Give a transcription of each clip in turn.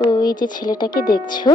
ওই যে ছেলেটাকে দেখছ?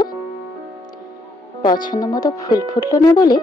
পছন্দ মতো ফুল ফুটলো না বলে?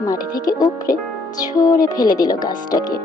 মাটি থেকে উপরে ছড়ে ফেলে দিল গাছটাকে।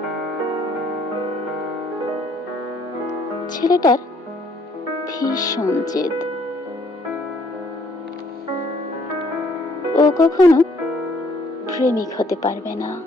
ছেলেটার ভীষণ জেদ। ও কখনো প্রেমিক হতে পারবে না।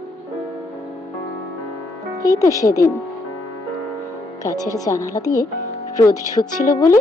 এই তো সেদিন। কাছের জানালা দিয়ে রোদ ঢুকছিল বলে?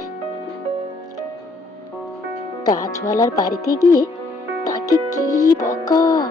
কাজওয়ালার বাড়িতে গিয়ে তাকে কি বকা?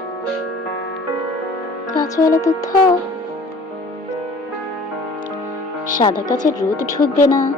কাজওয়ালা তো থ সাদা কাছে রোদ ঢুকবে না।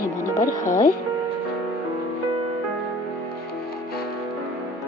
এমন আবার হয়?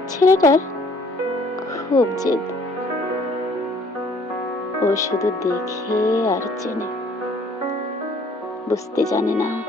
ছেলেটার খুব জেদ। ও শুধু দেখে আর চেনে। বুঝতে জানে না।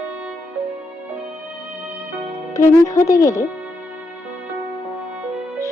প্রেমিক হতে গেলে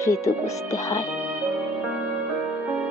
ঋতু বুঝতে হয়।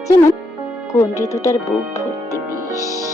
যেমন, কোন ঋতুটার বুক ভর্তি বিষ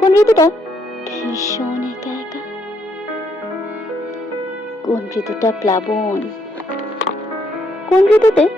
কোন ঋতুটা ভীষণ একা একা? কোন ঋতুটা প্লাবন? কোন ঋতুতে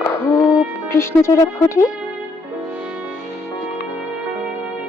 খুব কৃষ্ণচূড়া ফোটে?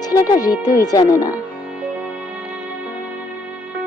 ছেলেটা ঋতুই জানে না।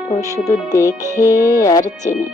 ও শুধু দেখে আর চেনে।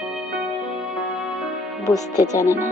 বুঝতে জানে না।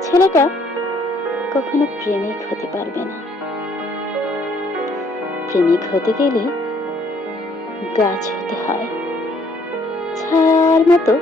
ছেলেটা কখনো প্রেমিক হতে পারবে না। প্রেমিক হতে গেলে গাছ হতে হয়। ছায়ার মতো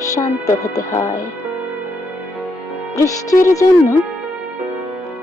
শান্ত হতে হয়। বৃষ্টির জন্য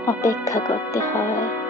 অপেক্ষা করতে হয়।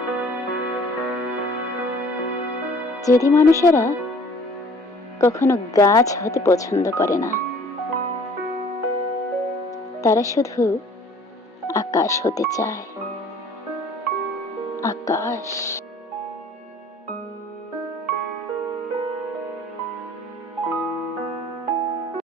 যদি মানুষেরা কখনো গাছ হতে পছন্দ করে না তারা শুধু আকাশ হতে চায়। আকাশ।